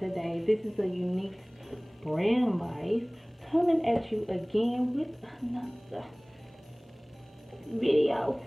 today. This is a unique brand life coming at you again with another video.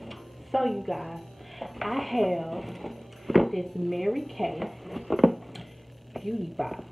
So you guys, I have this Mary Kay beauty box.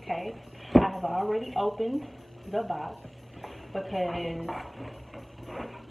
Okay, I have already opened the box because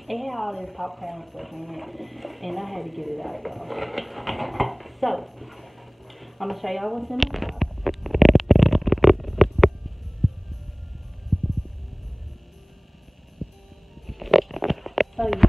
it had all this popcorn stuff in it, and I had to get it out. I'm gonna show y'all what's in the box. So, you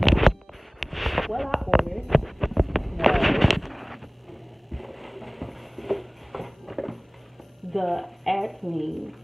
what I ordered was the Acne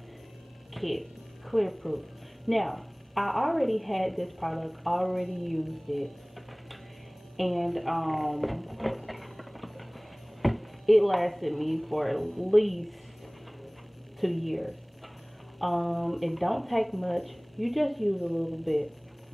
Kit Clear Proof. Now, I already had this product, already used it, and um, it lasted me for at least two years. Um, it don't take much. You just use a little bit.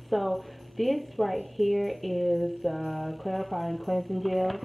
So this right here is uh, clarifying cleansing gel.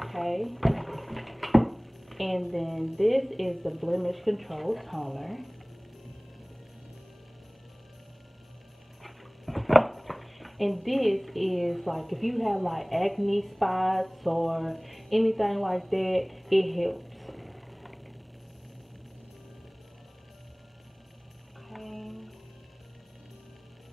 Okay. And then this is the blemish control toner. And this is like if you have like acne spots or anything like that, it helps.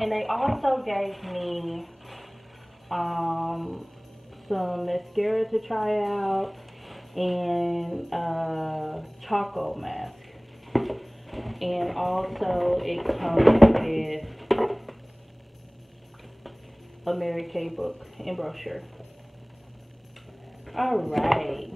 And they also gave me um, some mascara to try out and uh, charcoal mask. And also it comes with a Mary Kay book and brochure. Alright.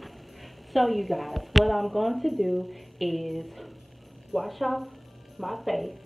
So you guys, what I'm going to do is wash off my face.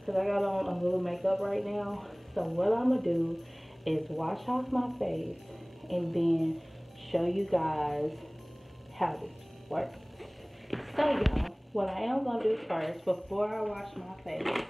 Because I got on a little makeup right now. So what I'm going to do is wash off my face and then show you guys how this works. So y'all, what I am going to do first, before I wash my face,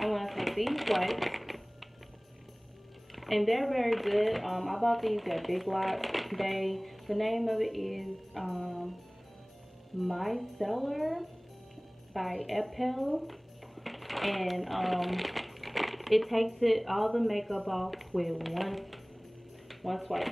I'm going to take these wipes. And they're very good. Um, I bought these at Big Lots. They, the name of it is um, Micellar by Epielle. And um, it takes it all the makeup off with one one swipe.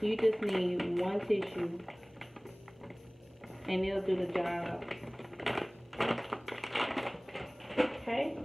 You just need one tissue and it'll do the job. Okay,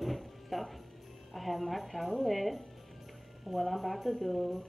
so I have my. And what I'm about to do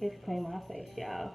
is clean my face, y'all.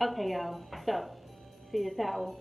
Okay, y'all. So, see the towel?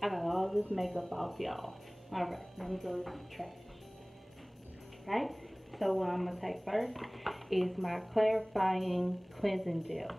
I got all this makeup off, y'all. Alright, let me go to the trash. Right? So, what I'm going to take first is my clarifying cleansing gel.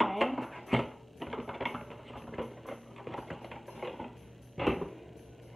Okay?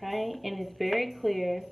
Right? And it's very clear.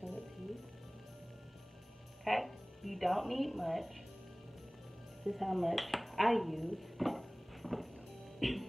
Show it to you. Okay? You don't need much. This is how much I use.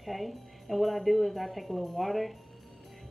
okay, and what I do is I take a little water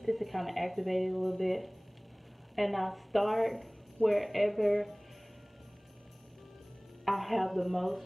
just to kind of activate it a little bit. And I start wherever I have the most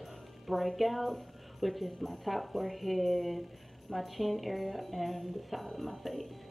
breakouts, which is my top forehead, my chin area, and the side of my face.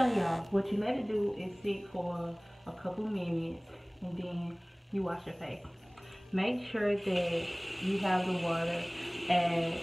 So y'all, what you let it do is sit for a couple minutes and then you wash your face. Make sure that you have the water at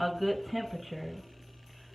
a good temperature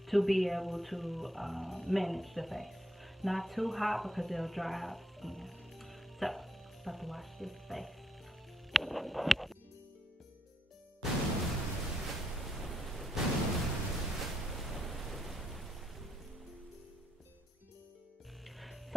to be able to uh, manage the face. Not too hot because it'll dry out the skin. So, about to wash this face.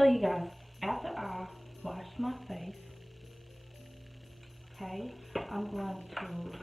So you guys, after I wash my face, okay, I'm going to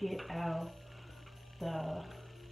get out the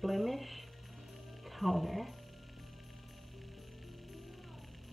blemish toner.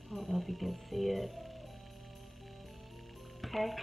I don't know if you can see it. Okay.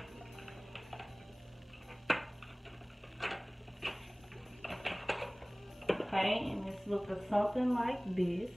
Okay, and it's looking something like this.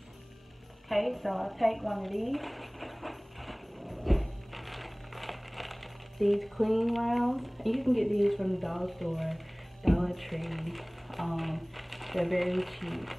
Okay, so I take one of these. These clean rounds. You can get these from the dollar store, Dollar Tree. Um, they're very cheap.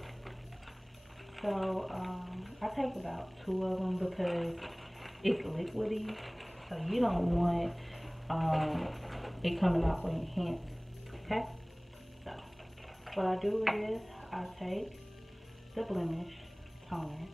So um, I take about two of them because it's liquidy. So you don't want um, it coming off on your hands. Okay? So what I do is I take the blemish toner,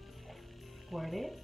squirt it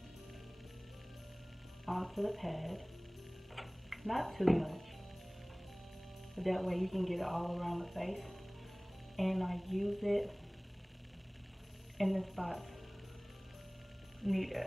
onto the pad. Not too much. But that way you can get it all around the face. And I use it in the spots needed.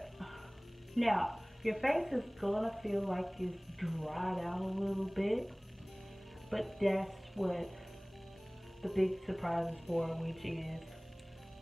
Now, your face is gonna feel like it's dried out a little bit, but that's what the big surprise is for, which is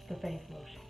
the face lotion.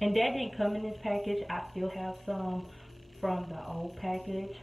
And that didn't come in this package. I still have some from the old package.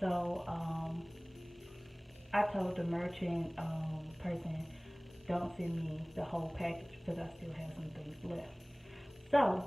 So, um, I told the merchant um, person don't send me the whole package because I still have some things left. So,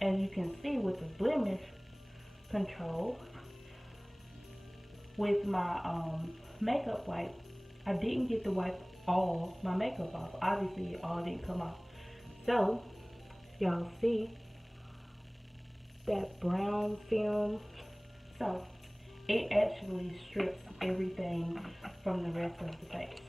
as you can see with the blemish control, with my um, makeup wipe, I didn't get to wipe all my makeup off. Obviously, it all didn't come off. So, y'all see that brown film? So, it actually strips everything from the rest of the face.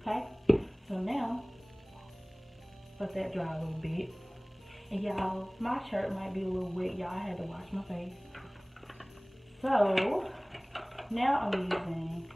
Okay? So now, let that dry a little bit. And y'all, my shirt might be a little wet. Y'all, had to wash my face. So, now I'm using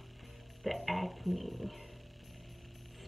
the Acne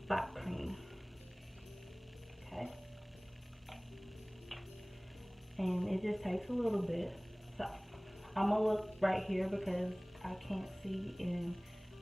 Spot Cream. Okay. And it just takes a little bit. So, I'm to look right here because I can't see and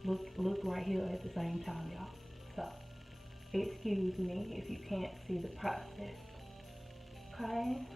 look, look right here at the same time, y'all. So, excuse me if you can't see the process. Okay,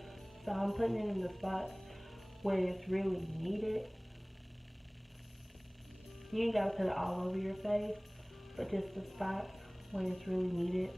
so I'm putting it in the spots where it's really needed. You ain't gotta put it all over your face, but just the spots where it's really needed.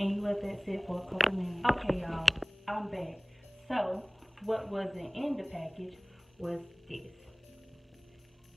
And you let that sit for a couple minutes. Okay, y'all, I'm back. So, what wasn't in the package was this.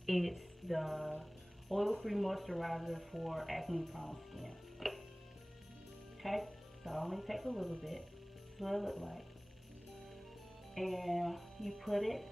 It's the oil-free moisturizer for acne-prone skin. Okay, so I only take a little bit. That's what it look like. And you put it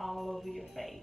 all over your face.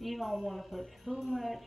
You don't want to put too much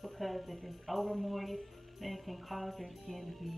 because if it's over moist, then it can cause your skin to be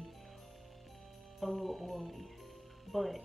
a little oily. But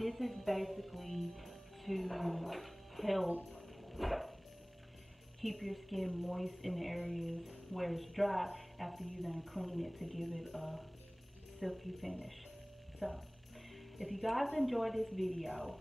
this is basically to help keep your skin moist in the areas where it's dry after you then clean it to give it a silky finish. So, if you guys enjoyed this video,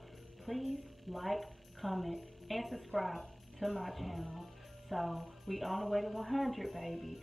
please like, comment, and subscribe to my channel. So we on the way to 100, baby.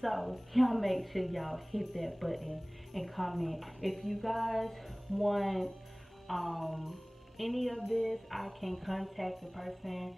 So y'all make sure y'all hit that button and comment. If you guys want um, any of this, I can contact the person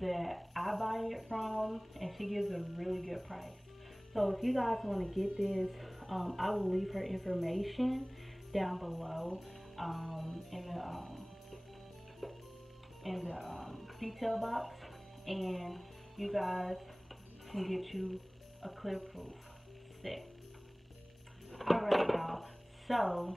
that I buy it from, and she gives a really good price. So if you guys want to get this, um, I will leave her information down below um, in the um, in the um, detail box and you guys can get you a clear proof set. Alright y'all, so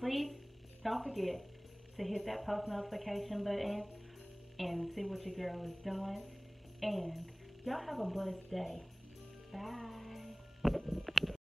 please don't forget to hit that post notification button and see what your girl is doing. And y'all have a blessed day. Bye.